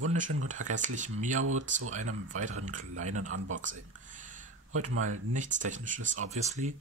wunderschönen guten Tag, herzlich Miau zu einem weiteren kleinen Unboxing. Heute mal nichts Technisches, obviously.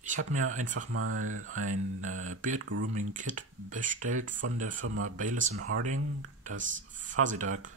Ich habe mir einfach mal ein äh, Beard Grooming Kit bestellt von der Firma Bayliss Harding, das Duck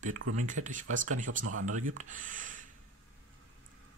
Beard Grooming Kit. Ich weiß gar nicht, ob es noch andere gibt.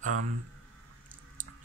Ähm,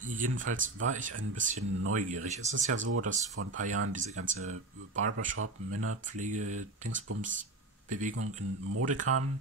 Jedenfalls war ich ein bisschen neugierig. Es ist ja so, dass vor ein paar Jahren diese ganze Barbershop, Männerpflege, Dingsbums Bewegung in Mode kam.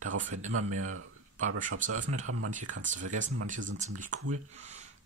Daraufhin immer mehr Barbershops eröffnet haben. Manche kannst du vergessen, manche sind ziemlich cool.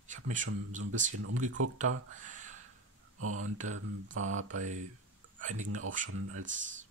Ich habe mich schon so ein bisschen umgeguckt da und ähm, war bei einigen auch schon als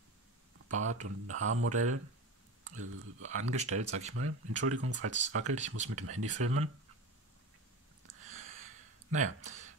Bart- und Haarmodell äh, angestellt, sag ich mal. Entschuldigung, falls es wackelt, ich muss mit dem Handy filmen. Naja,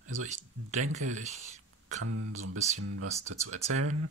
also ich denke, ich kann so ein bisschen was dazu erzählen.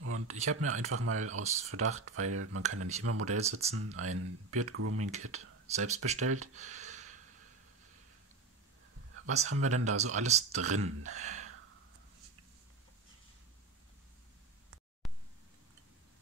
Und ich habe mir einfach mal aus Verdacht, weil man kann ja nicht immer Modell sitzen, ein Beard Grooming Kit selbst bestellt. Was haben wir denn da so alles drin?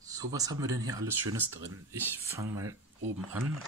So, was haben wir denn hier alles Schönes drin? Ich fange mal oben an.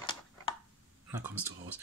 Na, kommst du raus.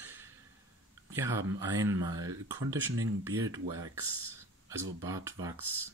Wir haben einmal Conditioning Beard Wax, also Bartwachs.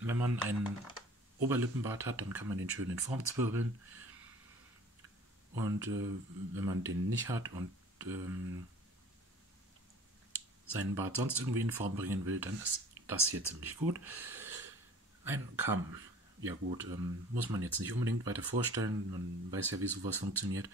Wenn man einen Oberlippenbart hat, dann kann man den schön in Form zwirbeln. Und äh, wenn man den nicht hat und ähm, seinen Bart sonst irgendwie in Form bringen will, dann ist das hier ziemlich gut. Ein Kamm. Ja gut, ähm, muss man jetzt nicht unbedingt weiter vorstellen. Man weiß ja, wie sowas funktioniert.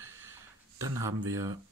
Dann haben wir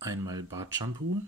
einmal Bartshampoo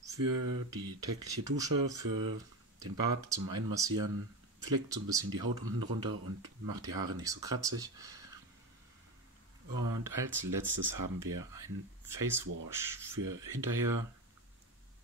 für die tägliche Dusche, für den Bart zum Einmassieren, pflegt so ein bisschen die Haut unten drunter und macht die Haare nicht so kratzig. Und als letztes haben wir ein Face Wash für hinterher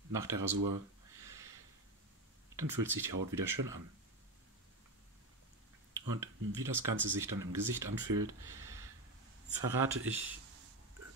nach der Rasur. Dann fühlt sich die Haut wieder schön an. Und wie das Ganze sich dann im Gesicht anfühlt, verrate ich,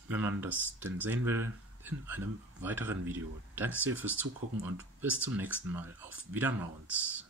wenn man das denn sehen will, in einem weiteren Video. Danke sehr fürs Zugucken und bis zum nächsten Mal. Auf Wiedermauens.